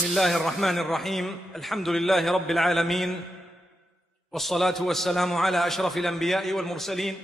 بسم الله الرحمن الرحيم الحمد لله رب العالمين والصلاه والسلام على اشرف الانبياء والمرسلين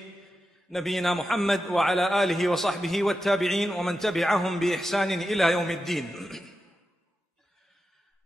نبينا محمد وعلى اله وصحبه والتابعين ومن تبعهم باحسان إلى يوم الدين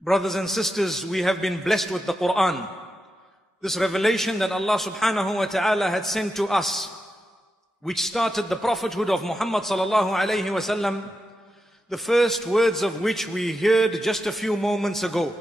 Brothers and sisters, we have been blessed with the Quran. This revelation that Allah subhanahu wa ta'ala had sent to us, which started the prophethood of Muhammad sallallahu alayhi wasallam, the first words of which we heard just a few moments ago,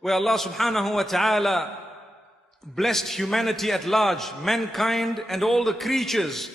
where Allah subhanahu wa ta'ala blessed humanity at large, mankind and all the creatures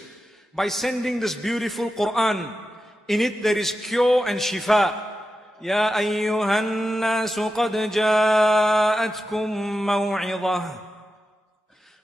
by sending this beautiful Quran. In it there is cure and shifa. يا أيها الناس قد جاءتكم موعظة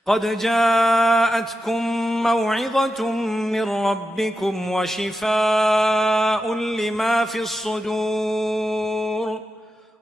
قد جاءتكم موعظة من ربكم وشفاء لما في الصدور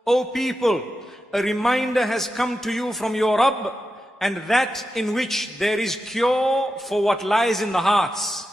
O people, a reminder has come to you from your Rabb and that in which there is cure for what lies in the hearts.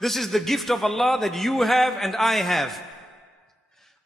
This is the gift of Allah that you have and I have.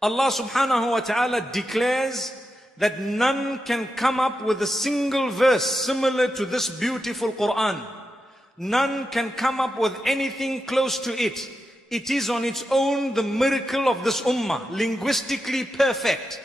Allah subhanahu wa ta'ala declares that none can come up with a single verse similar to this beautiful Quran. None can come up with anything close to it. It is on its own the miracle of this ummah, linguistically perfect,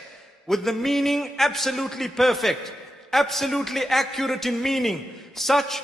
with the meaning absolutely perfect, absolutely accurate in meaning, such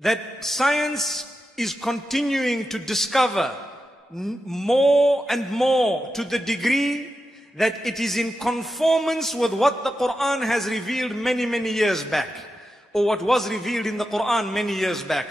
that science is continuing to discover more and more to the degree that it is in conformance with what the Quran has revealed many, many years back, or what was revealed in the Quran many years back.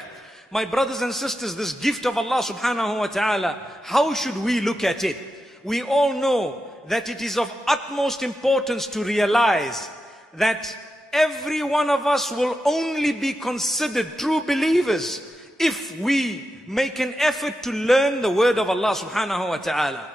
My brothers and sisters, this gift of Allah subhanahu wa ta'ala, how should we look at it? We all know that it is of utmost importance to realize that every one of us will only be considered true believers if we make an effort to learn the word of Allah subhanahu wa ta'ala.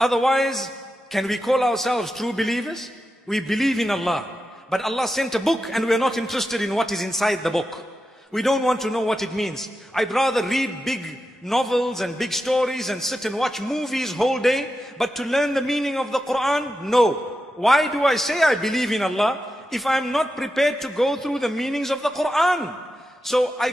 Otherwise, can we call ourselves true believers? We believe in Allah. But Allah sent a book and we're not interested in what is inside the book. We don't want to know what it means. I'd rather read big novels and big stories and sit and watch movies whole day. But to learn the meaning of the Quran, no. Why do I say I believe in Allah if I'm not prepared to go through the meanings of the Quran? So I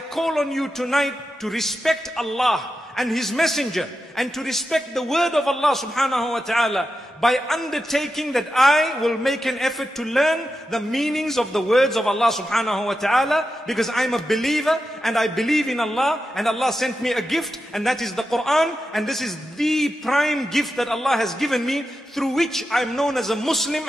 call on you tonight to respect Allah and His Messenger and to respect the word of Allah subhanahu wa ta'ala by undertaking that I will make an effort to learn the meanings of the words of Allah subhanahu wa ta'ala because I'm a believer and I believe in Allah and Allah sent me a gift and that is the Quran and this is the prime gift that Allah has given me through which I'm known as a Muslim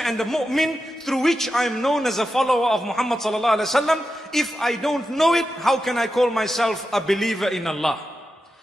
and a mu'min through which I'm known as a follower of Muhammad sallallahu alaihi wasallam if I don't know it how can I call myself a believer in Allah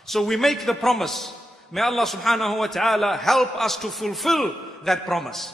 so we make the promise May Allah subhanahu wa ta'ala help us to fulfill that promise.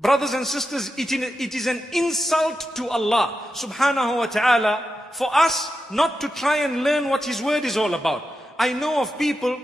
Brothers and sisters, it is an insult to Allah subhanahu wa ta'ala for us not to try and learn what His word is all about. I know of people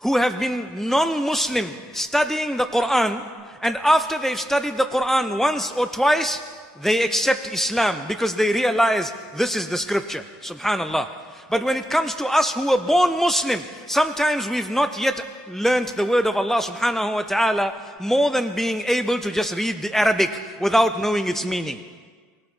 who have been non-Muslim studying the Quran and after they've studied the Quran once or twice, they accept Islam because they realize this is the scripture. Subhanallah. But when it comes to us who were born Muslim, sometimes we've not yet learnt the word of Allah subhanahu wa ta'ala more than being able to just read the Arabic without knowing its meaning.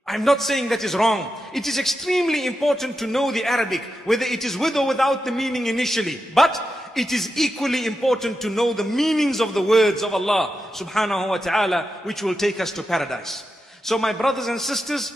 I'm not saying that is wrong. It is extremely important to know the Arabic, whether it is with or without the meaning initially. But it is equally important to know the meanings of the words of Allah subhanahu wa ta'ala, which will take us to paradise. So my brothers and sisters,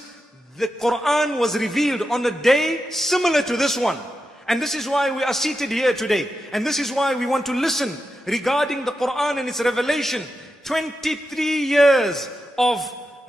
the Quran was revealed on a day similar to this one. And this is why we are seated here today. And this is why we want to listen regarding the Quran and its revelation. 23 years of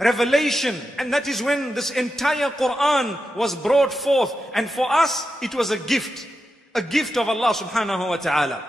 revelation. And that is when this entire Quran was brought forth. And for us, it was a gift. A gift of Allah subhanahu wa ta'ala.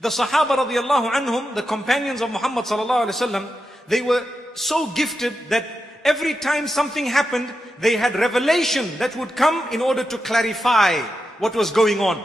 The Sahaba radiallahu anhum, the companions of Muhammad sallallahu alayhi wa sallam, they were so gifted that every time something happened, they had revelation that would come in order to clarify what was going on.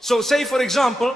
So say for example,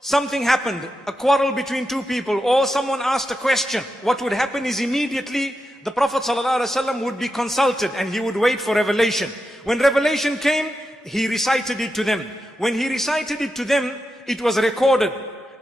something happened, a quarrel between two people, or someone asked a question. What would happen is immediately the Prophet ﷺ would be consulted and he would wait for revelation. When revelation came, he recited it to them. When he recited it to them, it was recorded.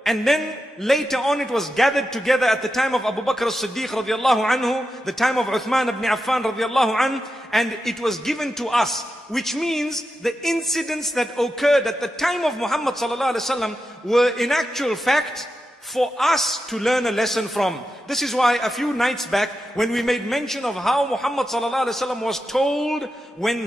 And then later on it was gathered together at the time of Abu Bakr as-Siddiq radiallahu anhu, the time of Uthman ibn Affan radiallahu anhu, and it was given to us, which means the incidents that occurred at the time of Muhammad sallallahu alaihi wasallam were in actual fact for us to learn a lesson from. This is why a few nights back, when we made mention of how Muhammad sallallahu alaihi wasallam was told when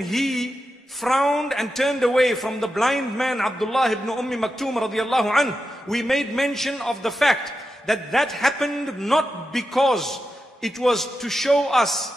he frowned and turned away from the blind man Abdullah ibn Ummi Maktoum radiallahu anhu, we made mention of the fact that that happened not because it was to show us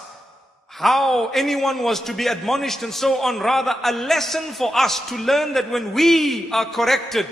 how anyone was to be admonished and so on, rather a lesson for us to learn that when we are corrected,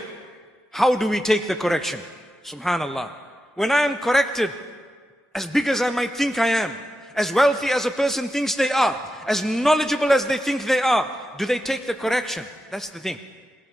how do we take the correction? Subhanallah. When I am corrected, as big as I might think I am, as wealthy as a person thinks they are, as knowledgeable as they think they are, do they take the correction? That's the thing.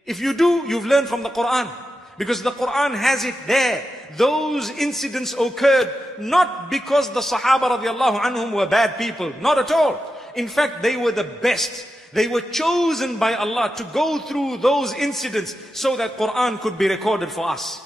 If you do, you've learned from the Quran. Because the Quran has it there. Those incidents occurred not because the Sahaba radiallahu anhum were bad people. Not at all. In fact, they were the best. They were chosen by Allah to go through those incidents so that Quran could be recorded for us.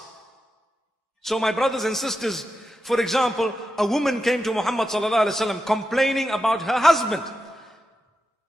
So my brothers and sisters, for example, a woman came to Muhammad sallallahu alaihi wasallam complaining about her husband.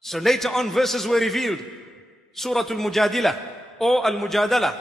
So later on verses were revealed. Surah Al-Mujadilah or Al-Mujadalah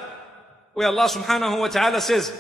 where Allah subhanahu wa ta'ala says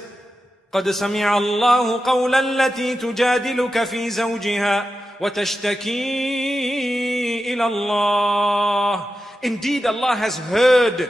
قد سمع الله قول التي تجادلك في زوجها وتشتكي إلى الله Indeed Allah has heard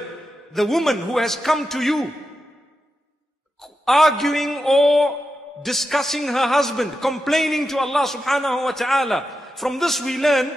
the woman who has come to you arguing or discussing her husband, complaining to Allah subhanahu wa ta'ala. From this we learn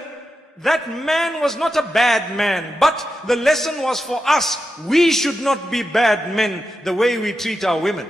that man was not a bad man, but the lesson was for us. We should not be bad men the way we treat our women.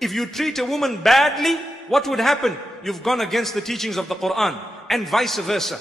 If you treat a woman badly, what would happen? You've gone against the teachings of the Quran and vice versa.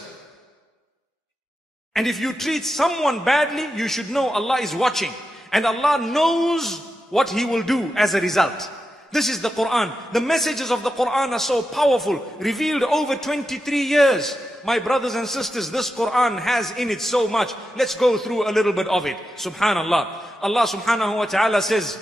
And if you treat someone badly, you should know Allah is watching and Allah knows what He will do as a result. This is the Quran. The messages of the Quran are so powerful, revealed over 23 years. My brothers and sisters, this Quran has in it so much. Let's go through a little bit of it. Subhanallah. Allah subhanahu wa ta'ala says,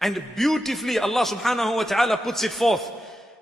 and beautifully Allah subhanahu wa ta'ala puts it forth.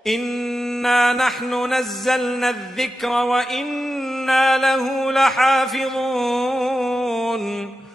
إنا نحن نزلنا الذكر وإنا له لحافظون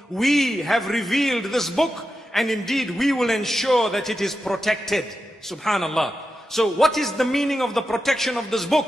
We have revealed this book and indeed we will ensure that it is protected. Subhanallah. So what is the meaning of the protection of this book?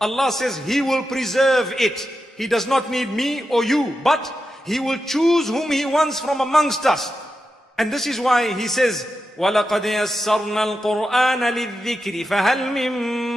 Allah says He will preserve it. He does not need me or you, but He will choose whom He wants from amongst us. And this is why He says, وَلَقَدْ يَسَّرْنَا الْقُرْآنَ لِلذِّكْرِ فَهَلْ مِن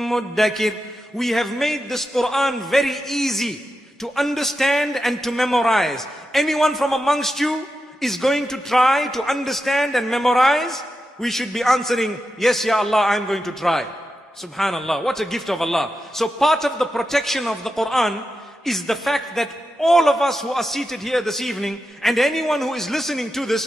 مُدَّكِرٍ We have made this Quran very easy to understand and to memorize. Anyone from amongst you is going to try to understand and memorize, we should be answering, yes, Ya Allah, I'm going to try. Subhanallah, what a gift of Allah. So part of the protection of the Quran is the fact that all of us who are seated here this evening and anyone who is listening to this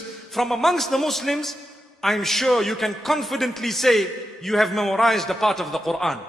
from amongst the Muslims, I'm sure you can confidently say you have memorized a part of the Quran.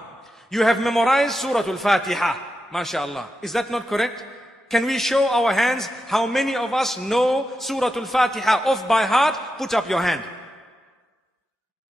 You have memorized Surah Al-Fatiha. MashaAllah. Is that not correct? Can we show our hands how many of us know Surah Al-Fatiha off by heart? Put up your hand.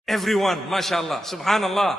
Everyone, mashallah, subhanallah.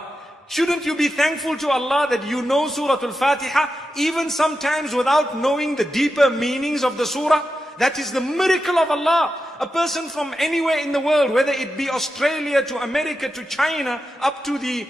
Shouldn't you be thankful to Allah that you know Surah Al-Fatiha even sometimes without knowing the deeper meanings of the surah? That is the miracle of Allah. A person from anywhere in the world, whether it be Australia to America to China, up to the,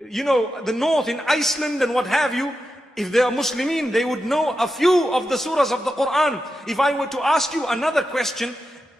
you know, the north in Iceland and what have you, if they are Muslimin, they would know a few of the surahs of the Quran. If I were to ask you another question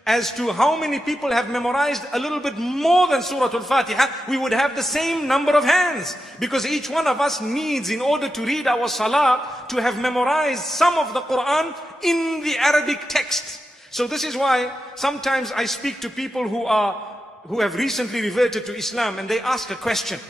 as to how many people have memorized a little bit more than Surah Al-Fatiha, we would have the same number of hands. Because each one of us needs, in order to read our salah, to have memorized some of the Quran in the Arabic text. So this is why sometimes I speak to people who are, who have recently reverted to Islam and they ask a question.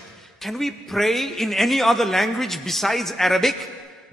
Can we pray in any other language besides Arabic?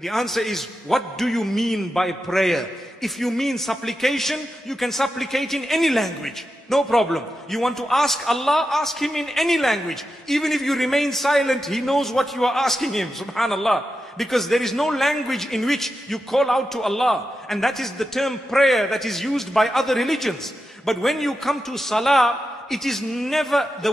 The answer is, what do you mean by prayer? If you mean supplication, you can supplicate in any language. No problem. You want to ask Allah, ask Him in any language. Even if you remain silent, He knows what you are asking Him. Subhanallah. Because there is no language in which you call out to Allah. And that is the term prayer that is used by other religions. But when you come to salah, it is never the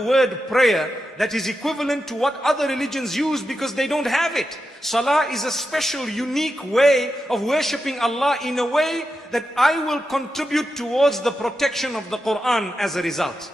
word prayer that is equivalent to what other religions use because they don't have it. Salah is a special, unique way of worshipping Allah in a way that I will contribute towards the protection of the Quran as a result.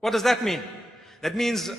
What does that mean? That means,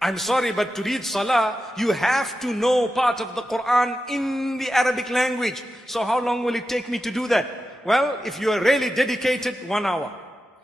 I'm sorry, but to read Salah, you have to know part of the Quran in the Arabic language. So how long will it take me to do that? Well, if you are really dedicated, one hour.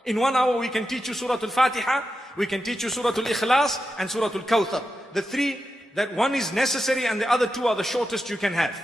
In one hour, we can teach you Surah Al-Fatiha, we can teach you Surah Al-Ikhlas and Surah Al-Kawthar. The three, that one is necessary and the other two are the shortest you can have.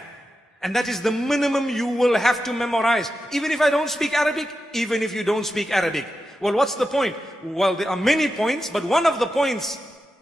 And that is the minimum you will have to memorize. Even if I don't speak Arabic, even if you don't speak Arabic. Well, what's the point? Well, there are many points, but one of the points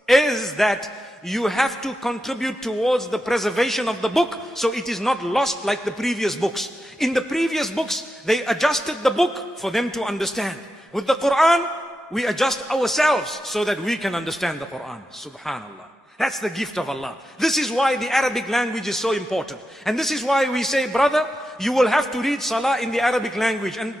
is that you have to contribute towards the preservation of the book so it is not lost like the previous books. In the previous books, they adjusted the book for them to understand. With the Quran, we adjust ourselves so that we can understand the Quran. Subhanallah. That's the gift of Allah. This is why the Arabic language is so important. And this is why we say, brother, you will have to read Salah in the Arabic language. And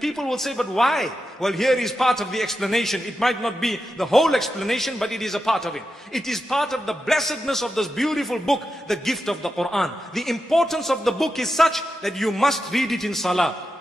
people will say, but why? Well, here is part of the explanation. It might not be the whole explanation, but it is a part of it. It is part of the blessedness of this beautiful book, the gift of the Quran. The importance of the book is such that you must read it in Salah.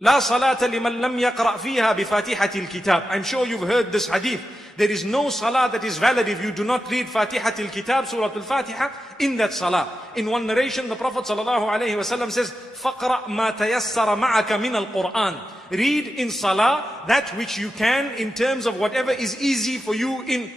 لا صلاة لمن لم يقرأ فيها بفاتحة الكتاب. I'm sure you've heard this hadith. There is no salah that is valid if you do not read Fatiha al Kitab, Surah Al-Fatiha, in that salah. In one narration, the Prophet ﷺ says, فَقْرَأْ مَا تَيَسَّرَ مَعَكَ مِنَ الْقُرْآنِ Read in salah that which you can in terms of whatever is easy for you in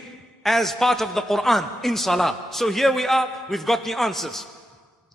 as part of the Quran, in salah. So here we are, we've got the answers.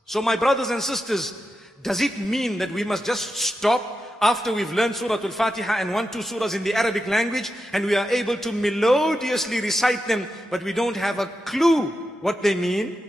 So my brothers and sisters, does it mean that we must just stop after we've learned Surah Al-Fatiha and one, two surahs in the Arabic language and we are able to melodiously recite them, but we don't have a clue what they mean?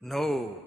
No.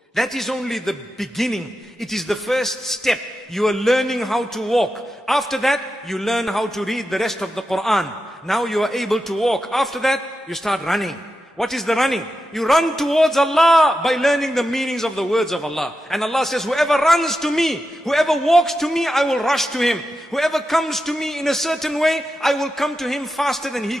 That is only the beginning. It is the first step. You are learning how to walk. After that, you learn how to read the rest of the Quran. Now you are able to walk. After that, you start running. What is the running? You run towards Allah by learning the meanings of the words of Allah. And Allah says, whoever runs to me, whoever walks to me, I will rush to him. Whoever comes to me in a certain way, I will come to him faster than he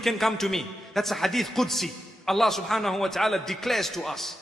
can come to me. That's a hadith Qudsi. Allah subhanahu wa ta'ala declares to us.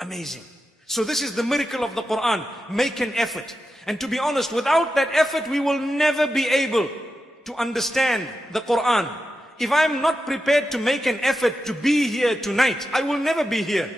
Amazing. So this is the miracle of the Quran. Make an effort. And to be honest, without that effort, we will never be able to understand the Quran. If I'm not prepared to make an effort to be here tonight, I will never be here.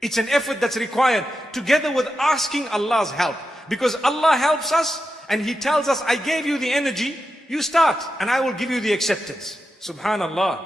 It's an effort that's required together with asking Allah's help. Because Allah helps us and He tells us, I gave you the energy, you start and I will give you the acceptance. Subhanallah.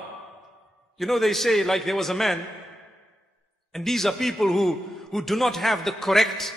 You know, they say like there was a man and these are people who, who do not have the correct,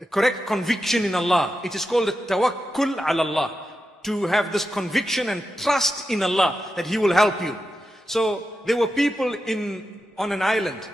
the correct conviction in Allah. It is called the tawakkul ala Allah to have this conviction and trust in Allah that He will help you. So there were people in, on an island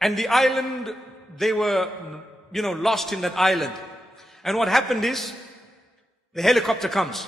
and the island, they were, you know, lost in that island. And what happened is the helicopter comes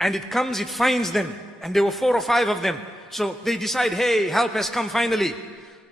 and it comes, it finds them and there were four or five of them. So they decide, hey, help has come finally.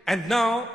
And now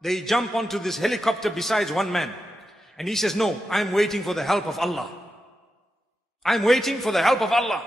they jump onto this helicopter besides one man. And he says, no, I'm waiting for the help of Allah. I'm waiting for the help of Allah.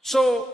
So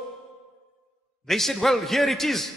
they said, well, here it is.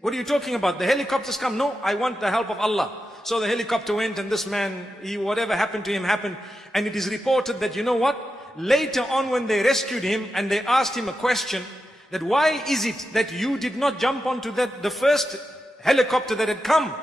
What are you talking about? The helicopters come. No, I want the help of Allah. So the helicopter went and this man, he, whatever happened to him happened. And it is reported that, you know what? Later on when they rescued him and they asked him a question, that why is it that you did not jump onto that, the first helicopter that had come?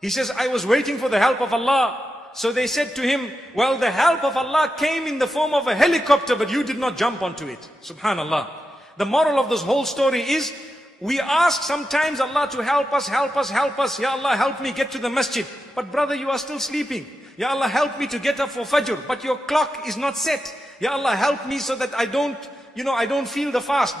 He says, I was waiting for the help of Allah. So they said to him, well, the help of Allah came in the form of a helicopter, but you did not jump onto it. Subhanallah. The moral of this whole story is, we ask sometimes Allah to help us, help us, help us. Ya Allah, help me get to the masjid. But brother, you are still sleeping. Ya Allah, help me to get up for Fajr, but your clock is not set. Ya Allah, help me so that I don't, you know, I don't feel the fast,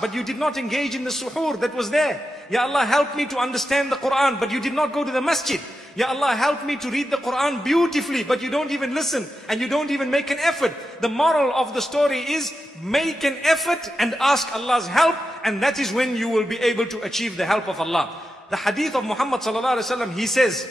but you did not engage in the suhoor that was there. Ya Allah, help me to understand the Quran, but you did not go to the masjid. Ya Allah, help me to read the Quran beautifully, but you don't even listen and you don't even make an effort. The moral of the story is make an effort and ask Allah's help and that is when you will be able to achieve the help of Allah. The hadith of Muhammad sallallahu alaihi wasallam, he says,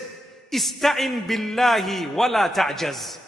استعن بالله ولا تعجز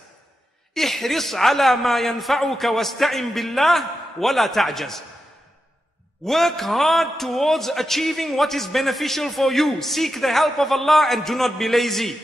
احرص على ما ينفعك واستعن بالله ولا تعجز Work hard towards achieving what is beneficial for you. Seek the help of Allah and do not be lazy.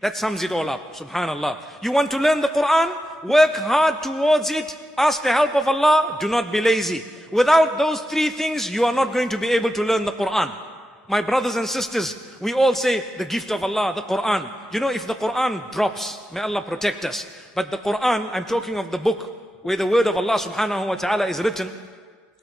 That sums it all up. Subhanallah. You want to learn the Quran? Work hard towards it. Ask the help of Allah. Do not be lazy. Without those three things, you are not going to be able to learn the Quran. My brothers and sisters, we all say the gift of Allah, the Quran. You know, if the Quran drops, may Allah protect us. But the Quran, I'm talking of the book where the word of Allah subhanahu wa ta'ala is written,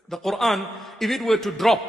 the Quran, if it were to drop,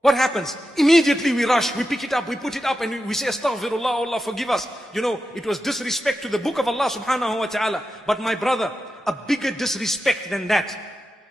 what happens? Immediately we rush, we pick it up, we put it up and we, say, Astaghfirullah, Allah forgive us. You know, it was disrespect to the book of Allah subhanahu wa ta'ala. But my brother, a bigger disrespect than that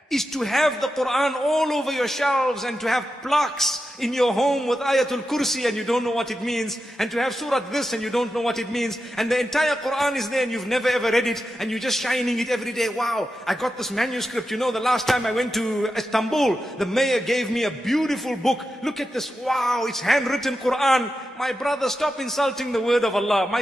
is to have the Quran all over your shelves and to have plaques in your home with Ayatul Kursi and you don't know what it means, and to have Surah this and you don't know what it means, and the entire Quran is there and you've never ever read it, and you're just shining it every day. Wow, I got this manuscript. You know, the last time I went to Istanbul, the mayor gave me a beautiful book. Look at this. Wow, it's handwritten Quran. My brother, stop insulting the word of Allah. My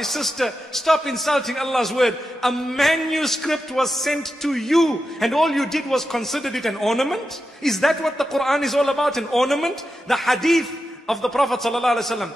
sister, stop insulting Allah's word. A manuscript was sent to you and all you did was considered it an ornament? Is that what the Quran is all about? An ornament? The hadith of the Prophet ﷺ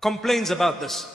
complains about this.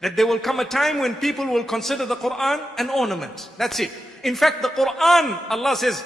That there will come a time when people will consider the Quran an ornament. That's it. In fact, the Quran, Allah says,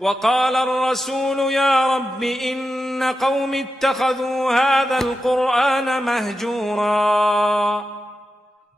وقال الرسول يا رب إن قوم اتخذوا هذا القرآن مهجورا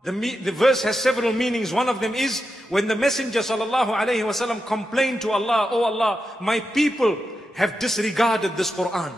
the, the verse has several meanings. One of them is when the Messenger sallallahu alaihi wasallam complained to Allah, Oh Allah, my people have disregarded this Quran.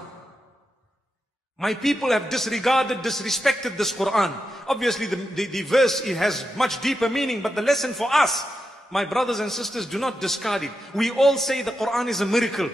My people have disregarded, disrespected this Quran. Obviously the, the, the verse it has much deeper meaning, but the lesson for us my brothers and sisters, do not discard it. We all say the Quran is a miracle.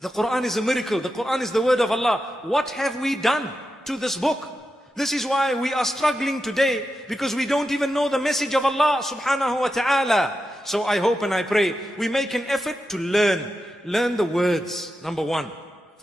The Quran is a miracle. The Quran is the word of Allah. What have we done to this book? This is why we are struggling today because we don't even know the message of Allah subhanahu wa ta'ala. So I hope and I pray we make an effort to learn. Learn the words, number one.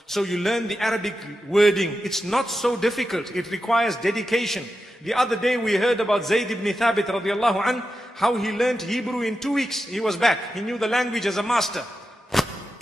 So you learn the Arabic wording. It's not so difficult. It requires dedication. The other day we heard about Zayd ibn Thabit radiallahu an, how he learned Hebrew in two weeks. He was back. He knew the language as a master.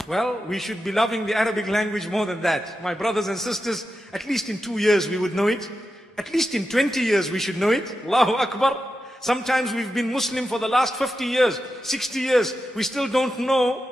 Well, we should be loving the Arabic language more than that. My brothers and sisters, at least in two years we would know it. At least in 20 years we should know it. Allahu Akbar. Sometimes we've been Muslim for the last 50 years, 60 years. We still don't know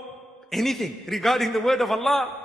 anything regarding the word of Allah.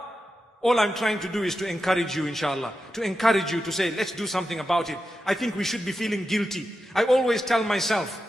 All I'm trying to do is to encourage you, inshallah. To encourage you to say, let's do something about it. I think we should be feeling guilty. I always tell myself,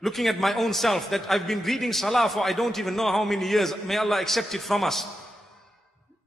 looking at my own self, that I've been reading Salah for I don't even know how many years. May Allah accept it from us.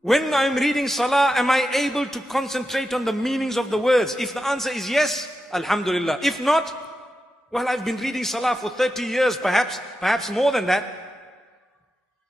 When I'm reading Salah, am I able to concentrate on the meanings of the words? If the answer is yes, Alhamdulillah. If not, well, I've been reading Salah for 30 years, perhaps, perhaps more than that.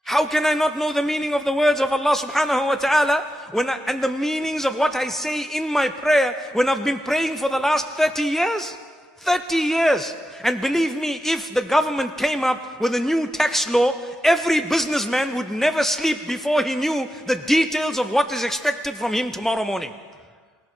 How can I not know the meaning of the words of Allah subhanahu wa ta'ala when I, and the meanings of what I say in my prayer when I've been praying for the last 30 years? 30 years. And believe me, if the government came up with a new tax law, every businessman would never sleep before he knew the details of what is expected from him tomorrow morning.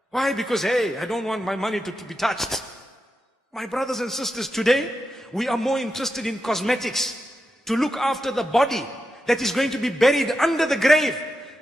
Why? Because, hey, I don't want my money to, to be touched. My brothers and sisters, today, we are more interested in cosmetics, to look after the body, that is going to be buried under the grave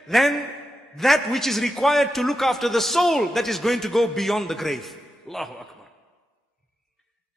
than that which is required to look after the soul that is going to go beyond the grave. Allahu Akbar.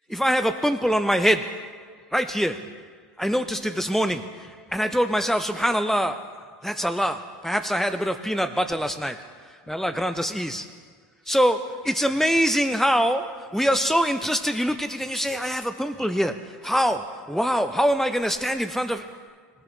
If I have a pimple on my head, right here, I noticed it this morning, and I told myself, Subhanallah, that's Allah. Perhaps I had a bit of peanut butter last night. May Allah grant us ease. So, it's amazing how we are so interested. You look at it and you say, I have a pimple here. How? Wow. How am I going to stand in front of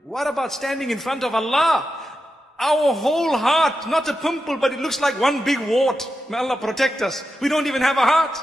what about standing in front of Allah? Our whole heart, not a pimple, but it looks like one big wart. May Allah protect us. We don't even have a heart.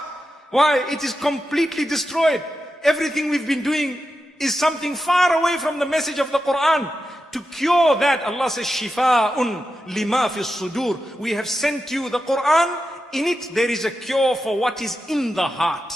Why? It is completely destroyed. Everything we've been doing is something far away from the message of the Quran. To cure that, Allah says, Shifa'un lima fi sudur. We have sent you the Quran. In it, there is a cure for what is in the heart.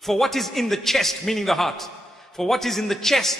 For what is in the chest, meaning the heart. For what is in the chest,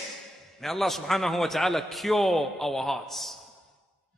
May Allah subhanahu wa ta'ala cure our hearts.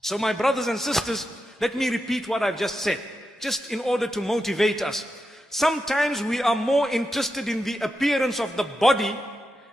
So my brothers and sisters, let me repeat what I've just said, just in order to motivate us. Sometimes we are more interested in the appearance of the body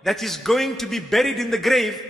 that is going to be buried in the grave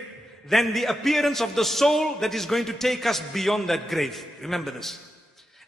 than the appearance of the soul that is going to take us beyond that grave. Remember this.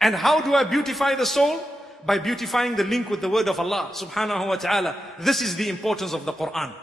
And how do I beautify the soul? By beautifying the link with the word of Allah subhanahu wa ta'ala. This is the importance of the Quran.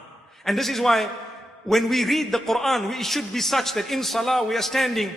And this is why when we read the Quran, we should be such that in salah we are standing.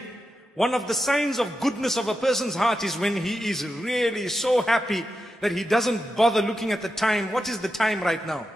One of the signs of goodness of a person's heart is when he is really so happy that he doesn't bother looking at the time. What is the time right now?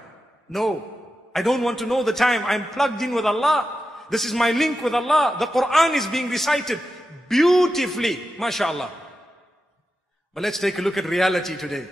No. I don't want to know the time. I'm plugged in with Allah. This is my link with Allah. The Quran is being recited beautifully. MashaAllah. But let's take a look at reality today.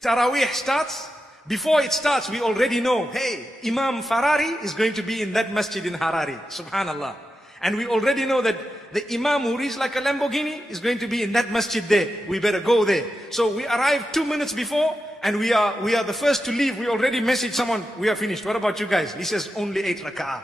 Taraweeh starts. Before it starts, we already know, hey, Imam Ferrari is going to be in that masjid in Harare. Subhanallah. And we already know that the Imam who reads like a Lamborghini is going to be in that masjid there. We better go there. So we arrive two minutes before and we are, we are the first to leave. We already message someone, we are finished. What about you guys? He says only eight rak'ah.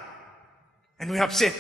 And we upset.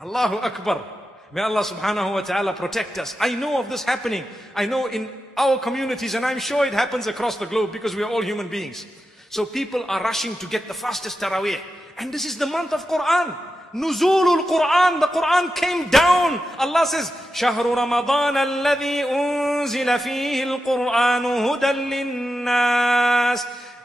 Allahu Akbar. May Allah subhanahu wa ta'ala protect us. I know of this happening. I know in our communities and I'm sure it happens across the globe because we are all human beings. So people are rushing to get the fastest taraweeh. And this is the month of Quran. Nuzulul Quran, the Quran came down. Allah says, شهر رمضان الذي أنزل فيه القرآن هدى للناس.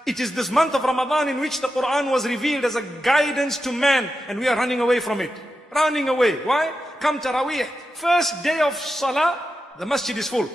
It is this month of Ramadan in which the Quran was revealed as a guidance to man and we are running away from it. Running away. Why? Come Taraweeh. First day of Salah, the masjid is full.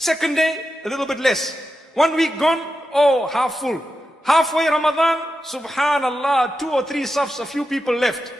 Second day, a little bit less. One week gone, oh, half full. Halfway Ramadan, subhanallah, two or three safs, a few people left.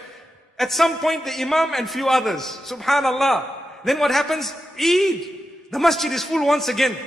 At some point, the Imam and few others. Subhanallah. Then what happens? Eid. The masjid is full once again.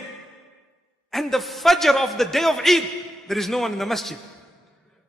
And the Fajr of the day of Eid, there is no one in the masjid.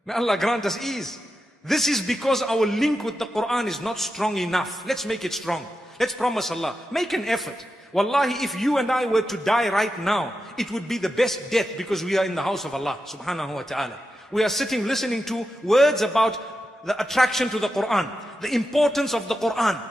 May Allah grant us ease. This is because our link with the Quran is not strong enough. Let's make it strong. Let's promise Allah. Make an effort. Wallahi, if you and I were to die right now, it would be the best death because we are in the house of Allah subhanahu wa ta'ala. We are sitting listening to words about the attraction to the Quran, the importance of the Quran,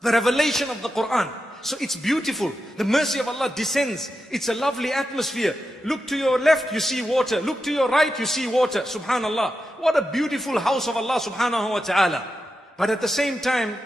the revelation of the Quran. So it's beautiful. The mercy of Allah descends. It's a lovely atmosphere. Look to your left, you see water. Look to your right, you see water. Subhanallah. What a beautiful house of Allah subhanahu wa ta'ala. But at the same time,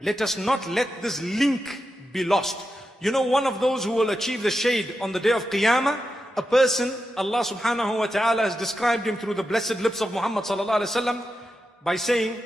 let us not let this link be lost. You know, one of those who will achieve the shade on the day of Qiyamah, a person, Allah subhanahu wa ta'ala has described him through the blessed lips of Muhammad sallallahu alayhi wa sallam, by saying,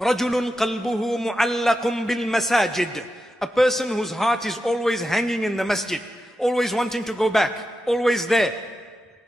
رَجُلٌ قَلْبُهُ مُعَلَّقٌ بِالْمَسَاجِدِ A person whose heart is always hanging in the masjid, always wanting to go back, always there.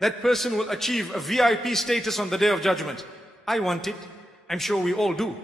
That person will achieve a VIP status on the day of judgment. I want it. I'm sure we all do.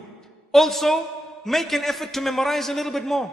Also, make an effort to memorize a little bit more.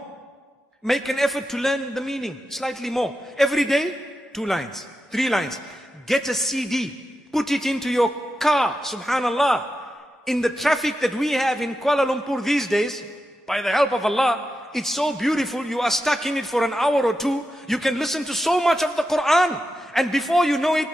Make an effort to learn the meaning slightly more. Every day, two lines, three lines. Get a CD, put it into your car, subhanallah in the traffic that we have in Kuala Lumpur these days, by the help of Allah, it's so beautiful. You are stuck in it for an hour or two. You can listen to so much of the Quran. And before you know it,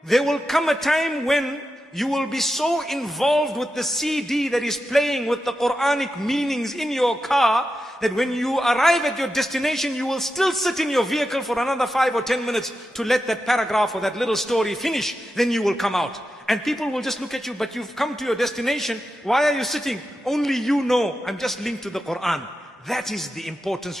there will come a time when you will be so involved with the CD that is playing with the Quranic meanings in your car that when you arrive at your destination, you will still sit in your vehicle for another five or ten minutes to let that paragraph or that little story finish. Then you will come out. And people will just look at you, but you've come to your destination. Why are you sitting? Only you know. I'm just linked to the Quran. That is the importance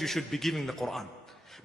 you should be giving the Quran.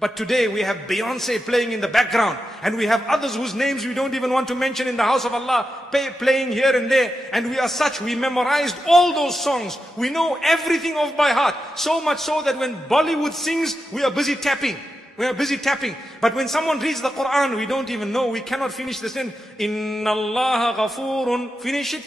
But today we have Beyonce playing in the background and we have others whose names we don't even want to mention in the house of Allah pay, playing here and there and we are such, we memorized all those songs. We know everything off by heart. So much so that when Bollywood sings, we are busy tapping. We are busy tapping. But when someone reads the Quran, we don't even know. We cannot finish the sin. Inna Allah ghafurun. Finish it.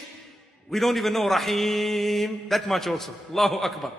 We don't even know Rahim. That much also. Allahu Akbar.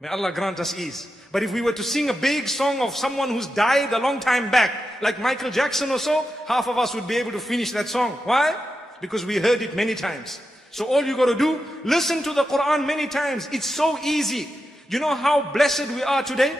May Allah grant us ease. But if we were to sing a big song of someone who's died a long time back, like Michael Jackson or so, half of us would be able to finish that song. Why? Because we heard it many times. So all you got to do, listen to the Quran many times. It's so easy. You know how blessed we are today?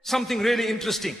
Something really interesting.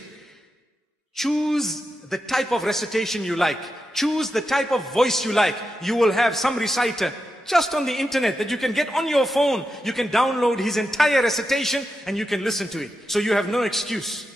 Choose the type of recitation you like. Choose the type of voice you like. You will have some reciter just on the internet that you can get on your phone. You can download his entire recitation and you can listen to it. So you have no excuse.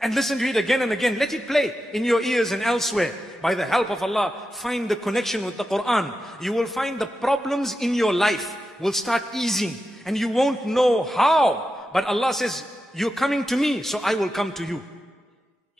And listen to it again and again. Let it play in your ears and elsewhere. By the help of Allah, find the connection with the Quran. You will find the problems in your life will start easing and you won't know how. But Allah says, you're coming to me, so I will come to you.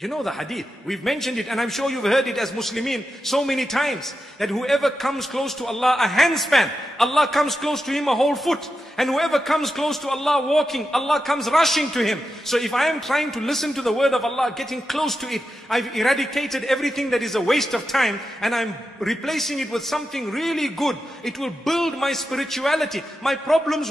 You know the hadith. We've mentioned it and I'm sure you've heard it as Muslimin so many times. That whoever comes close to Allah a handspan, Allah comes close to him a whole foot. And whoever comes close to Allah walking, Allah comes rushing to him. So if I am trying to listen to the word of Allah, getting close to it, I've eradicated everything that is a waste of time and I'm replacing it with something really good. It will build my spirituality. My problems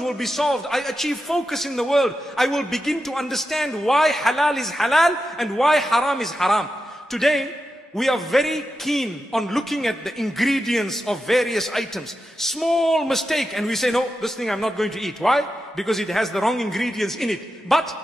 will be solved. I achieve focus in the world. I will begin to understand why halal is halal and why haram is haram. Today, we are very keen on looking at the ingredients of various items. Small mistake and we say, no, this thing I'm not going to eat. Why? Because it has the wrong ingredients in it. But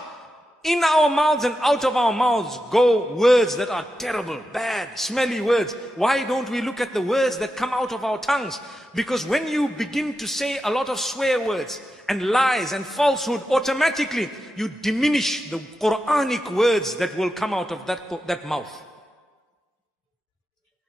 in our mouths and out of our mouths go words that are terrible, bad, smelly words. Why don't we look at the words that come out of our tongues? Because when you begin to say a lot of swear words and lies and falsehood, automatically you diminish the Quranic words that will come out of that, that mouth.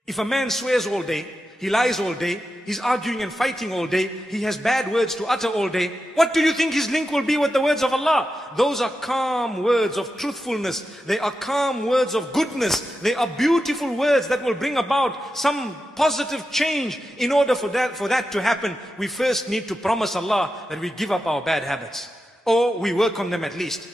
If a man swears all day, he lies all day, he's arguing and fighting all day, he has bad words to utter all day, what do you think his link will be with the words of Allah? Those are calm words of truthfulness. They are calm words of goodness. They are beautiful words that will bring about some positive change. In order for that, for that to happen, we first need to promise Allah that we give up our bad habits. Or we work on them at least.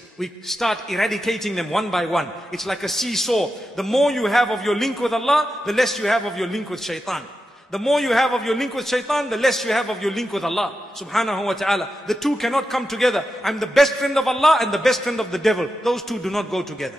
We start eradicating them one by one. It's like a seesaw. The more you have of your link with Allah, the less you have of your link with shaitan. The more you have of your link with shaitan, the less you have of your link with Allah subhanahu wa ta'ala. The two cannot come together. I'm the best friend of Allah and the best friend of the devil. Those two do not go together.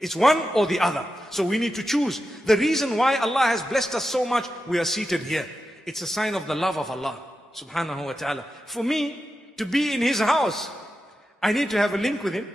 It's one or the other. So we need to choose. The reason why Allah has blessed us so much, we are seated here. It's a sign of the love of Allah subhanahu wa ta'ala. For me, to be in His house, I need to have a link with him.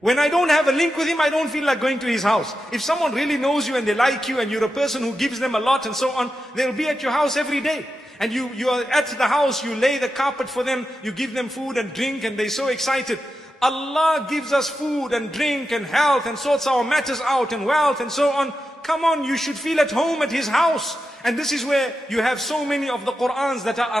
When I don't have a link with him, I don't feel like going to his house. If someone really knows you and they like you and you're a person who gives them a lot and so on, they'll be at your house every day. And you, you are at the house, you lay the carpet for them, you give them food and drink and they're so excited. Allah gives us food and drink and health and sorts our matters out and wealth and so on. Come on, you should feel at home at his house. And this is where you have so many of the Qur'ans that are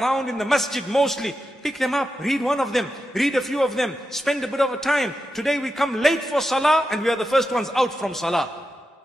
around in the masjid mostly. Pick them up, read one of them, read a few of them, spend a bit of a time. Today we come late for salah and we are the first ones out from salah.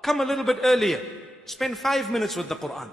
Come a little bit earlier. Spend five minutes with the Quran.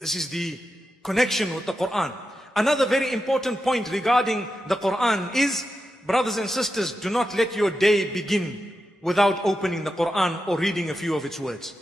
This is the connection with the Quran. Another very important point regarding the Quran is, brothers and sisters, do not let your day begin without opening the Quran or reading a few of its words.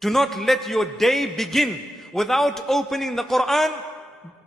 Do not let your day begin without opening the Quran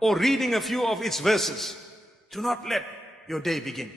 or reading a few of its verses. Do not let your day begin.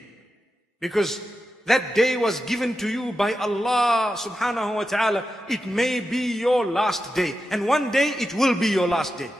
Because that day was given to you by Allah subhanahu wa ta'ala. It may be your last day. And one day it will be your last day.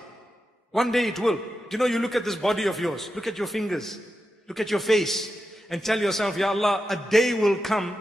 One day it will. Do you know, you look at this body of yours. Look at your fingers. Look at your face. And tell yourself, Ya Allah, a day will come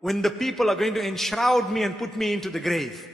when the people are going to enshroud me and put me into the grave.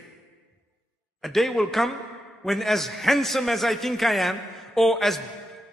A day will come when as handsome as I think I am, or as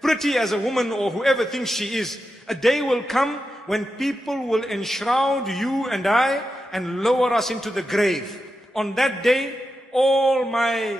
pretty as a woman or whoever thinks she is, a day will come when people will enshroud you and I and lower us into the grave. On that day, all my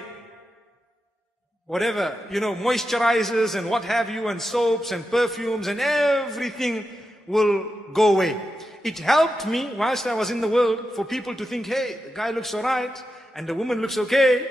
whatever, you know, moisturizers and what have you and soaps and perfumes and everything will go away. It helped me whilst I was in the world for people to think, hey, the guy looks alright and the woman looks okay.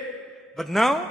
But now,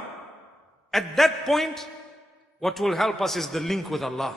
at that point, what will help us is the link with Allah.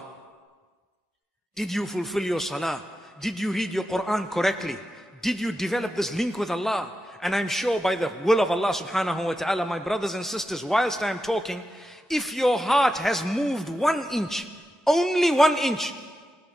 Did you fulfill your salah? Did you read your Quran correctly? Did you develop this link with Allah? And I'm sure by the will of Allah subhanahu wa ta'ala, my brothers and sisters, whilst I'm talking, if your heart has moved one inch, only one inch,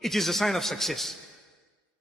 it is a sign of success.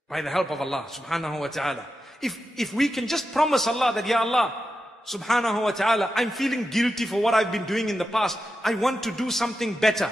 By the help of Allah subhanahu wa ta'ala. If, if we can just promise Allah that, Ya Allah, subhanahu wa ta'ala, I'm feeling guilty for what I've been doing in the past. I want to do something better.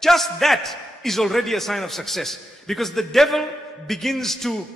Just that is already a sign of success. Because the devil begins to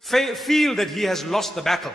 feel that he has lost the battle.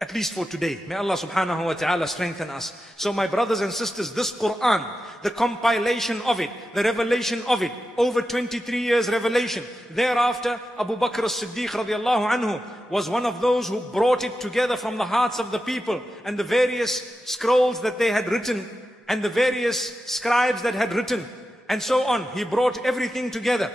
At least for today. May Allah subhanahu wa ta'ala strengthen us. So my brothers and sisters, this Quran, the compilation of it, the revelation of it, over 23 years revelation. Thereafter, Abu Bakr as-Siddiq radiallahu anhu was one of those who brought it together from the hearts of the people and the various scrolls that they had written and the various scribes that had written and so on. He brought everything together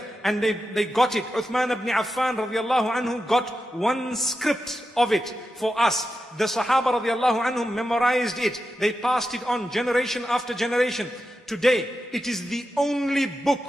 and they, they got it. Uthman ibn Affan radiallahu anhu got one script of it for us. The Sahaba radiallahu anhu memorized it. They passed it on generation after generation. Today, it is the only book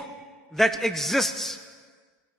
that exists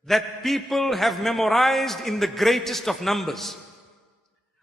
that people have memorized in the greatest of numbers.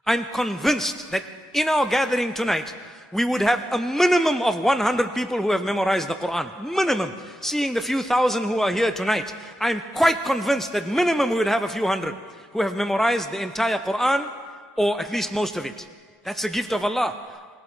I'm convinced that in our gathering tonight, we would have a minimum of 100 people who have memorized the Quran. Minimum. Seeing the few thousand who are here tonight, I'm quite convinced that minimum we would have a few hundred who have memorized the entire Quran or at least most of it. That's a gift of Allah.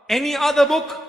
Any other book?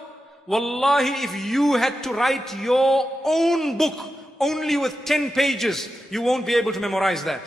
Wallahi, if you had to write your own book only with 10 pages, you won't be able to memorize that.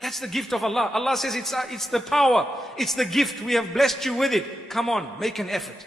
That's the gift of Allah. Allah says it's, uh, it's the power. It's the gift. We have blessed you with it. Come on, make an effort.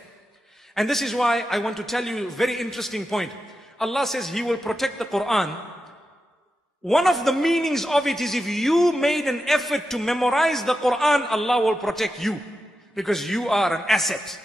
And this is why I want to tell you a very interesting point. Allah says He will protect the Quran. One of the meanings of it is if you made an effort to memorize the Quran, Allah will protect you. Because you are an asset.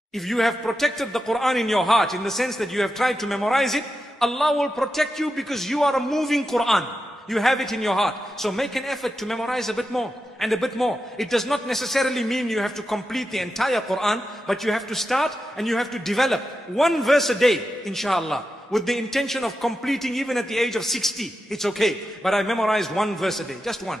If you have protected the Quran in your heart, in the sense that you have tried to memorize it, Allah will protect you because you are a moving Quran. You have it in your heart. So make an effort to memorize a bit more and a bit more. It does not necessarily mean you have to complete the entire Quran, but you have to start and you have to develop one verse a day, inshallah, with the intention of completing even at the age of 60. It's okay. But I memorized one verse a day, just one.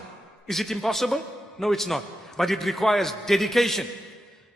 Is it impossible? No, it's not. But it requires dedication,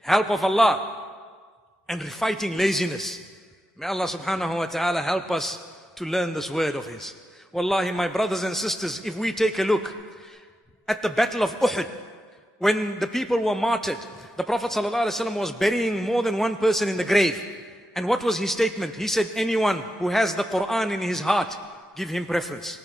help of Allah, and fighting laziness. May Allah subhanahu wa ta'ala help us to learn this word of His. Wallahi, my brothers and sisters, if we take a look at the battle of Uhud, when the people were martyred, the Prophet ﷺ was burying more than one person in the grave. And what was his statement? He said, anyone who has the Quran in his heart, give him preference.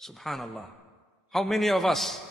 Subhanallah. How many of us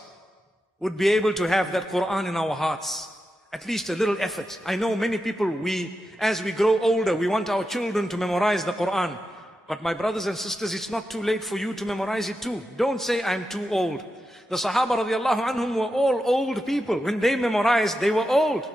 would be able to have that Quran in our hearts? At least a little effort. I know many people, we, as we grow older, we want our children to memorize the Quran. But my brothers and sisters, it's not too late for you to memorize it too. Don't say I'm too old. The Sahaba radiallahu anhum were all old people. When they memorized, they were old.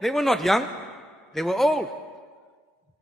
They were not young. They were old.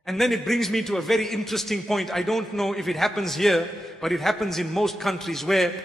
And then it brings me to a very interesting point. I don't know if it happens here, but it happens in most countries where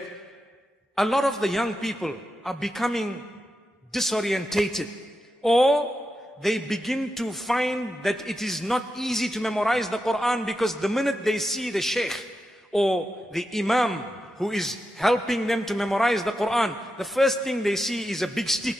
a lot of the young people are becoming disorientated or they begin to find that it is not easy to memorize the Quran because the minute they see the sheikh or the imam who is helping them to memorize the Quran, the first thing they see is a big stick.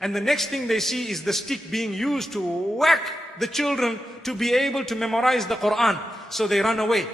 And the next thing they see is the stick being used to whack the children to be able to memorize the Quran. So they run away.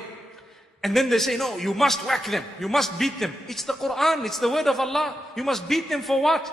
And then they say, no, you must whack them. You must beat them. It's the Quran. It's the word of Allah. You must beat them for what?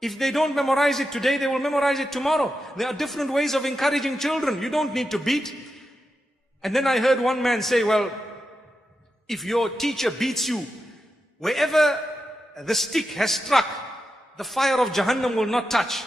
If they don't memorize it today, they will memorize it tomorrow. There are different ways of encouraging children. You don't need to beat. And then I heard one man say, well, if your teacher beats you, wherever the stick has struck, the fire of Jahannam will not touch.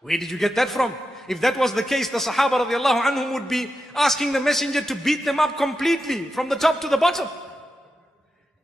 Where did you get that from? If that was the case, the Sahaba radiallahu anhum would be asking the messenger to beat them up completely from the top to the bottom.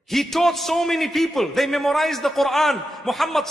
He taught so many people. They memorized the Quran. Muhammad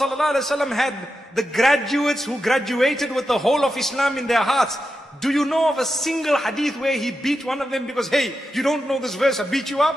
had the graduates who graduated with the whole of Islam in their hearts. Do you know of a single hadith where he beat one of them because, hey, you don't know this verse, I beat you up?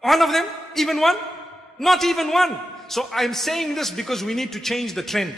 One of them? Even one? Not even one. So I'm saying this because we need to change the trend.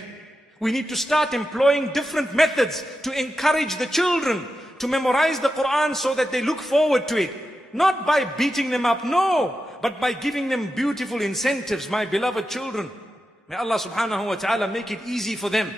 We need to start employing different methods to encourage the children to memorize the Quran so that they look forward to it. Not by beating them up, no but by giving them beautiful incentives, my beloved children. May Allah subhanahu wa ta'ala make it easy for them.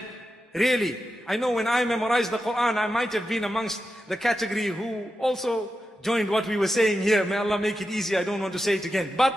Really, I know when I memorized the Quran, I might have been amongst the category who also joined what we were saying here. May Allah make it easy. I don't want to say it again. But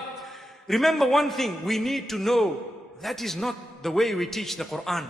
remember one thing, we need to know that is not the way we teach the Quran.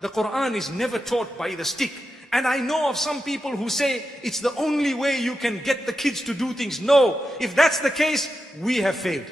The Quran is never taught by the stick. And I know of some people who say it's the only way you can get the kids to do things. No, if that's the case, we have failed.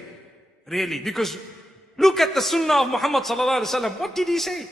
Really, because look at the sunnah of Muhammad sallallahu alaihi wasallam. What did he say?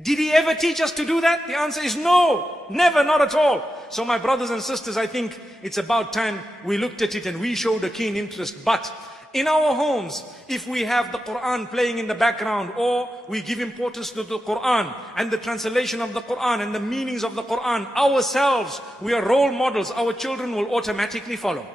Did he ever teach us to do that? The answer is no, never, not at all. So my brothers and sisters, I think it's about time we looked at it and we showed a keen interest. But In our homes, if we have the Quran playing in the background or we give importance to the Quran and the translation of the Quran and the meanings of the Quran, ourselves, we are role models, our children will automatically follow.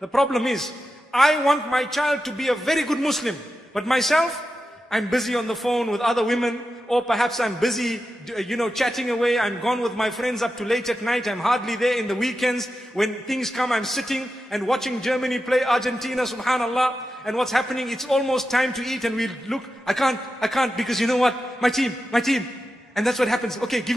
The problem is, I want my child to be a very good Muslim, but myself, I'm busy on the phone with other women, or perhaps I'm busy, you know, chatting away. I'm gone with my friends up to late at night. I'm hardly there in the weekends. When things come, I'm sitting and watching Germany play Argentina, subhanallah. And what's happening? It's almost time to eat and we look, I can't, I can't because you know what? My team, my team. And that's what happens. Okay, give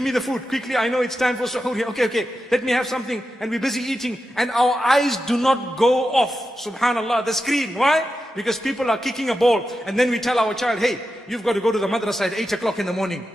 me the food quickly. I know it's time for suhoor here. Okay, okay. Let me have something. And we're busy eating. And our eyes do not go off. Subhanallah, the screen. Why? Because people are kicking a ball. And then we tell our child, hey, you've got to go to the madrasa at 8 o'clock in the morning.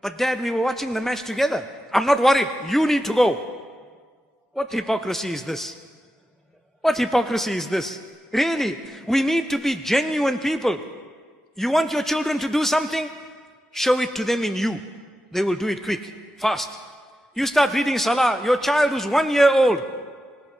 But dad, we were watching the match together. I'm not worried. You need to go. What hypocrisy is this? What hypocrisy is this? Really, we need to be genuine people. You want your children to do something? Show it to them in you. They will do it quick, fast. You start reading Salah, your child who's one year old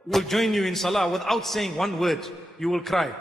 will join you in Salah without saying one word. You will cry.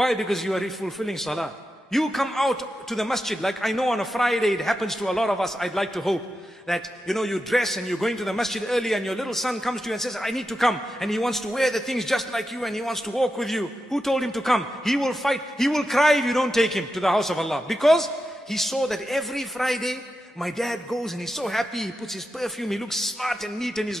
Why? Because you are fulfilling Salah. You come out to the masjid, like I know on a Friday it happens to a lot of us, I'd like to hope that, you know, you dress and you're going to the masjid early and your little son comes to you and says, I need to come. And he wants to wear the things just like you and he wants to walk with you. Who told him to come? He will fight. He will cry if you don't take him to the house of Allah. Because he saw that every Friday, my dad goes and he's so happy. He puts his perfume. He looks smart and neat and he's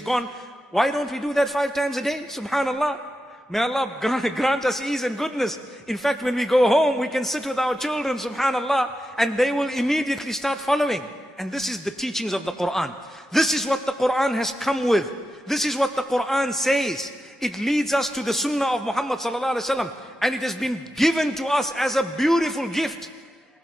gone. Why don't we do that five times a day? Subhanallah. May Allah grant us ease and goodness. In fact, when we go home, we can sit with our children, subhanallah, and they will immediately start following. And this is the teachings of the Quran. This is what the Quran has come with. This is what the Quran says. It leads us to the sunnah of Muhammad sallallahu alaihi wasallam. And it has been given to us as a beautiful gift.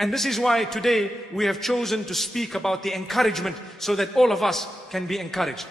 And this is why today we have chosen to speak about the encouragement so that all of us can be encouraged.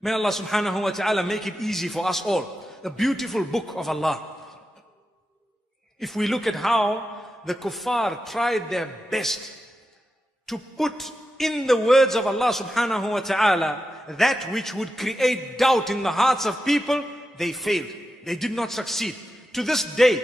May Allah subhanahu wa ta'ala make it easy for us all. The beautiful book of Allah. If we look at how the kuffar tried their best to put in the words of Allah subhanahu wa ta'ala that which would create doubt in the hearts of people, they failed. They did not succeed. To this day,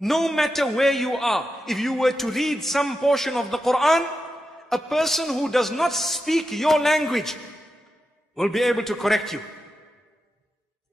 no matter where you are, if you were to read some portion of the Quran, a person who does not speak your language will be able to correct you.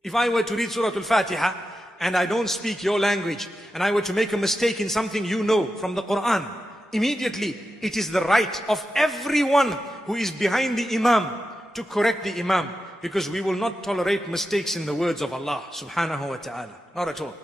If I were to read Surah Al-Fatiha and I don't speak your language and I were to make a mistake in something you know from the Quran, immediately it is the right of everyone who is behind the Imam to correct the Imam because we will not tolerate mistakes in the words of Allah subhanahu wa ta'ala. Not at all.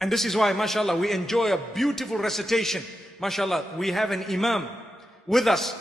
And this is why, mashallah, we enjoy a beautiful recitation. Mashallah, we have an Imam with us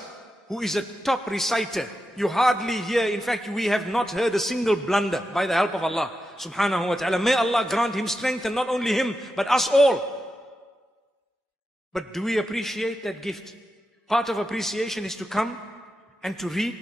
who is a top reciter. You hardly hear, in fact, we have not heard a single blunder by the help of Allah subhanahu wa ta'ala. May Allah grant him strength and not only him, but us all. But do we appreciate that gift? Part of appreciation is to come and to read,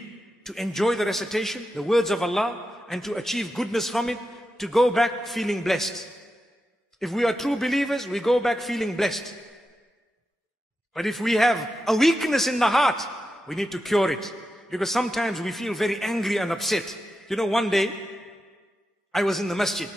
to enjoy the recitation, the words of Allah, and to achieve goodness from it, to go back feeling blessed. If we are true believers, we go back feeling blessed. But if we have a weakness in the heart, we need to cure it. Because sometimes we feel very angry and upset. You know, one day, I was in the masjid,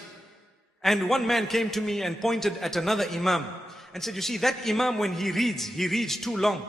and one man came to me and pointed at another imam and said, you see, that imam when he reads, he reads too long.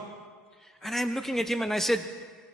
And I'm looking at him and I said,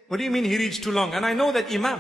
what do you mean he reads too long? And I know that imam.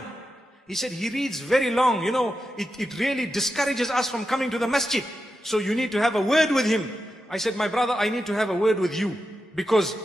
He said, he reads very long. You know, it, it really discourages us from coming to the masjid. So you need to have a word with him. I said, my brother, I need to have a word with you. Because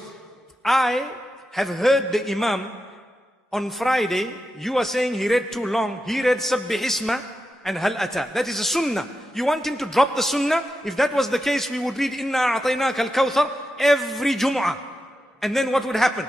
I have heard the imam on Friday, you are saying he read too long. He read Sabbihisma and Hal Ata. That is a sunnah. You want him to drop the sunnah? If that was the case, we would read Inna A'tainaka al-Kawthar every Jum'ah. And then what would happen?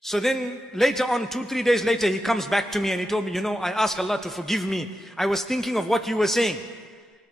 So then later on, two, three days later, he comes back to me and he told me, you know, I ask Allah to forgive me. I was thinking of what you were saying.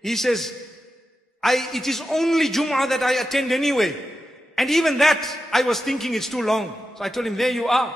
He says, I, it is only Jum'ah that I attend anyway. And even that, I was thinking it's too long. So I told him, there you are.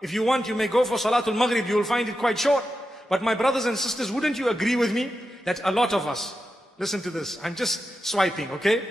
If you want, you may go for Salatul Maghrib. You will find it quite short. But my brothers and sisters, wouldn't you agree with me that a lot of us, listen to this, I'm just swiping, okay?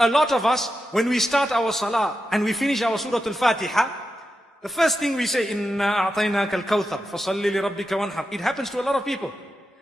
A lot of us, when we start our salah and we finish our Surah Al-Fatiha, the first thing we say, wanhar. It happens to a lot of people.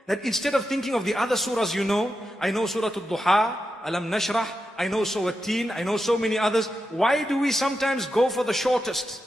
That instead of thinking of the other surahs you know, I know Surah Al-Duha, alam nashrah, I know Surah At-Teen, I know so many others. Why do we sometimes go for the shortest?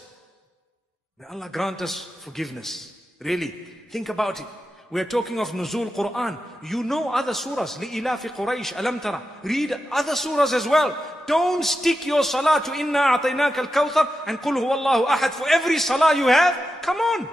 May Allah grant us forgiveness. Really, think about it. We're talking of Nuzul Quran. You know other surahs. لِإِلَافِ Quraysh, alam tara. Read other surahs as well. Don't stick your salah to إِنَّا أَعْطَيْنَاكَ الْكَوْثَرْ and قُلْ هُوَ اللَّهُ For every salah you have, come on.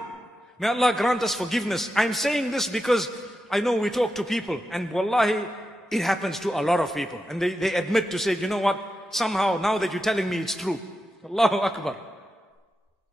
May Allah grant us forgiveness. I'm saying this because I know we talk to people and wallahi, it happens to a lot of people. And they, they admit to say, you know what, somehow now that you're telling me it's true. Allahu Akbar.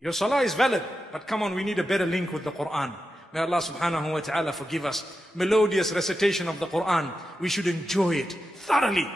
Your salah is valid, but come on, we need a better link with the Quran. May Allah subhanahu wa ta'ala forgive us. Melodious recitation of the Quran. We should enjoy it thoroughly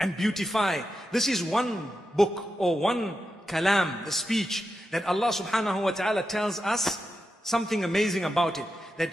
and beautify. This is one book or one kalam, the speech that Allah subhanahu wa ta'ala tells us something amazing about it. That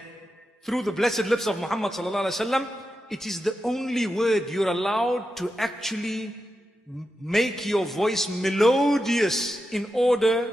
through the blessed lips of Muhammad sallallahu alaihi wasallam, it is the only word you're allowed to actually make your voice melodious in order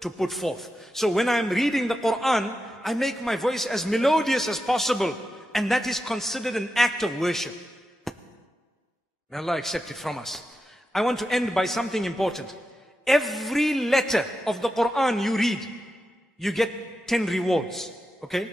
to put forth. So when I'm reading the Quran, I make my voice as melodious as possible. And that is considered an act of worship. May Allah accept it from us. I want to end by something important. Every letter of the Quran you read, you get 10 rewards. Okay?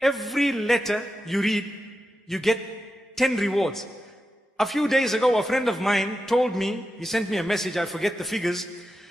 Every letter you read, you get 10 rewards. A few days ago, a friend of mine told me, he sent me a message, I forget the figures,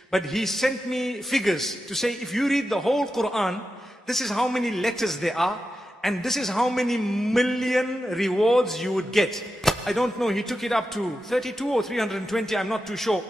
but he sent me figures to say, if you read the whole Quran, this is how many letters there are, and this is how many million rewards you would get. I don't know, he took it up to 32 or 320, I'm not too sure.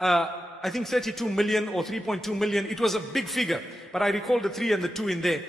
Uh, I think 32 million or 3.2 million. It was a big figure, but I recall the three and the two in there.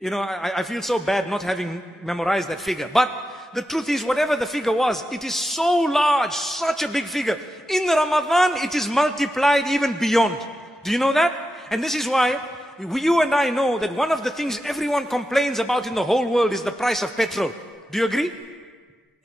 You know, I, I feel so bad not having memorized that figure. But the truth is, whatever the figure was, it is so large, such a big figure. In Ramadan, it is multiplied even beyond. Do you know that? And this is why you and I know that one of the things everyone complains about in the whole world is the price of petrol. Do you agree?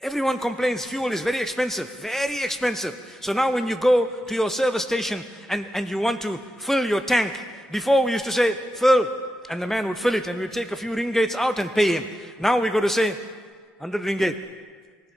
Everyone complains fuel is very expensive, very expensive. So now when you go to your service station and, and you want to fill your tank, before we used to say, fill, and the man would fill it and we'd take a few ringgits out and pay him. Now we go to say 100 ringgit.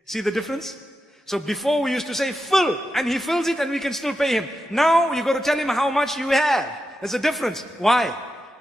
See the difference? So before we used to say fill and he fills it and we can still pay him. Now you got to tell him how much you have. There's a difference. Why?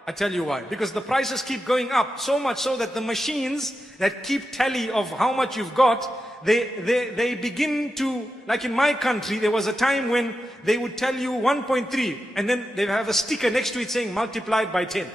I tell you why. Because the prices keep going up so much so that the machines that keep tally of how much you've got, they, they, they begin to, like in my country, there was a time when they would tell you 1.3 and then they have a sticker next to it saying multiplied by 10.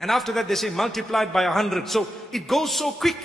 And after that they say multiplied by 100. So it goes so quick.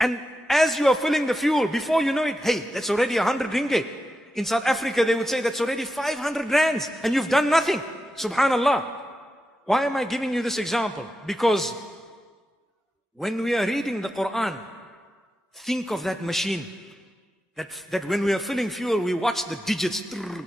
And as you are filling the fuel, before you know it, hey, that's already 100 ringgit. In South Africa they would say that's already 500 rands and you've done nothing. Subhanallah. Why am I giving you this example? Because when we are reading the Quran, think of that machine. That, that when we are filling fuel, we watch the digits,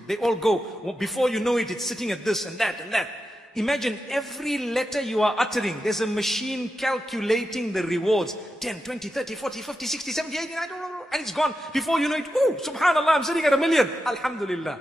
they all go. Before you know it, it's sitting at this and that and that Imagine every letter you are uttering, there's a machine calculating the rewards. 10, 20, 30, 40, 50, 60, 70, 80, I don't know. And it's gone. Before you know it, ooh, subhanallah, I'm sitting at a million. Alhamdulillah.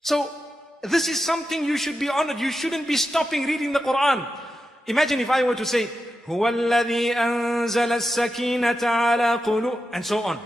So, this is something you should be honored. You shouldn't be stopping reading the Quran. Imagine if I were to say, هو الذي أنزل السكينة على قلوب and so on.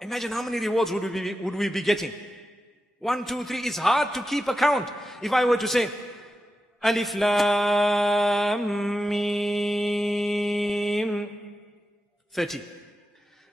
Imagine how many rewards would we be, would we be getting? One, two, three. It's hard to keep account. If I were to say, ألف لام ميم 30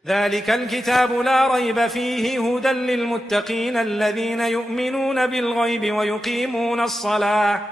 ذلك الكتاب لا ريب فيه هدى للمتقين الذين يؤمنون بالغيب ويقيمون الصلاة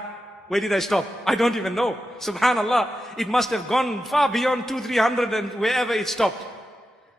Where did I stop? I don't even know. Subhanallah. It must have gone far beyond two, three hundred and wherever it stopped.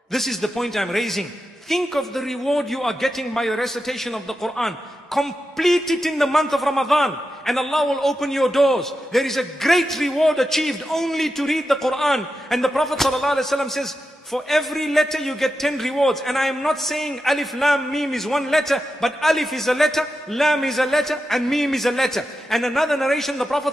This is the point I'm raising. Think of the reward you are getting by the recitation of the Quran. Complete it in the month of Ramadan and Allah will open your doors. There is a great reward achieved only to read the Quran. And the Prophet ﷺ says, for every letter you get 10 rewards. And I am not saying Alif Lam Mim is one letter, but Alif is a letter, Lam is a letter, and Mim is a letter. And another narration, the Prophet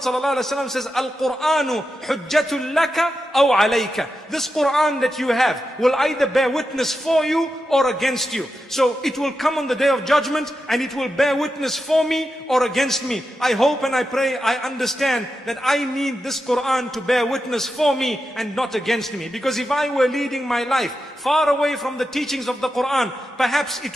ﷺ says, Al-Qur'anu hujjatul laka أو عليك. This Quran that you have will either bear witness for you or against you. So it will come on the day of judgment and it will bear witness for me or against me. I hope and I pray I understand that I need this Quran to bear witness for me and not against me. Because if I were leading my life far away from the teachings of the Quran, perhaps it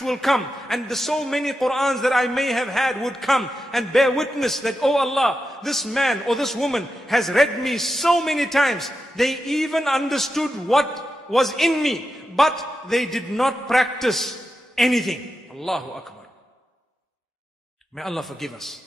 will come. And the so many Qurans that I may have had would come and bear witness that, oh Allah, this man or this woman has read me so many times. They even understood what was in me, but they did not practice anything. Allahu Akbar. May Allah forgive us.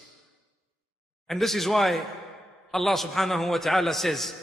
And this is why Allah subhanahu wa ta'ala says,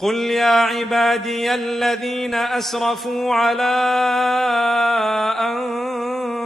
قل يا عبادي الذين أسرفوا على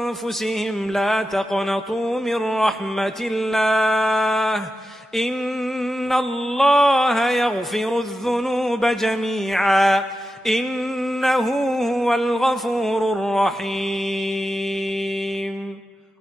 أنفسهم لا تقنطوا من رحمة الله إن الله يغفر الذنوب جميعا إنه هو الغفور الرحيم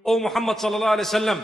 O Muhammad sallallahu alayhi wasallam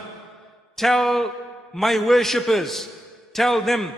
tell my worshippers tell them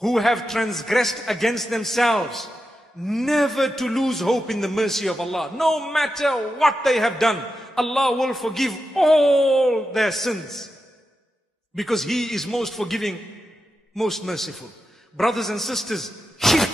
who have transgressed against themselves never to lose hope in the mercy of Allah no matter what they have done Allah will forgive all their sins because He is most forgiving most merciful brothers and sisters shirk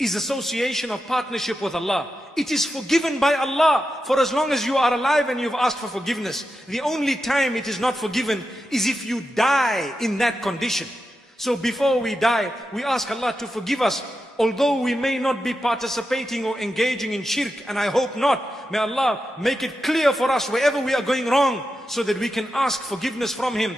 is association of partnership with Allah. It is forgiven by Allah for as long as you are alive and you've asked for forgiveness. The only time it is not forgiven is if you die in that condition. So before we die, we ask Allah to forgive us. Although we may not be participating or engaging in shirk, and I hope not, may Allah make it clear for us wherever we are going wrong, so that we can ask forgiveness from Him,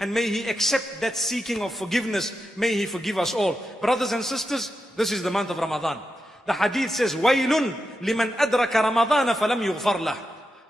and may He accept that seeking of forgiveness. May He forgive us all. Brothers and sisters, this is the month of Ramadan. The hadith says, وَيْلٌ لِمَنْ أَدْرَكَ رَمَضَانَ فَلَمْ يُغْفَرْ لَهُ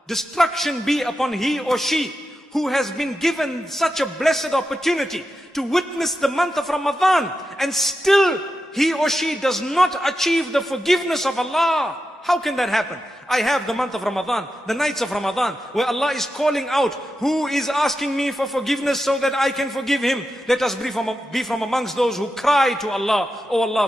Destruction be upon he or she who has been given such a blessed opportunity to witness the month of Ramadan and still he or she does not achieve the forgiveness of Allah. How can that happen? I have the month of Ramadan, the nights of Ramadan, where Allah is calling out, who is asking me for forgiveness so that I can forgive him? Let us be from, be from amongst those who cry to Allah, Oh Allah,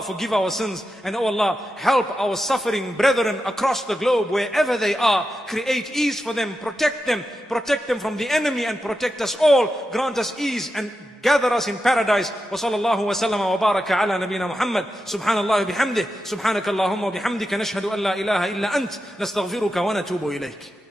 forgive our sins, and Oh Allah, help our suffering brethren across the globe, wherever they are, create ease for them, protect them, protect them from the enemy, and protect us all, grant us ease and Gather us in paradise. Wa sallallahu wa sallam wa baraka ala nabina Muhammad. Subhanallah bihamdih. Subhanakallahumma bihamdika نشهد أن لا إله إلا أنت نستغفرك wa إليك.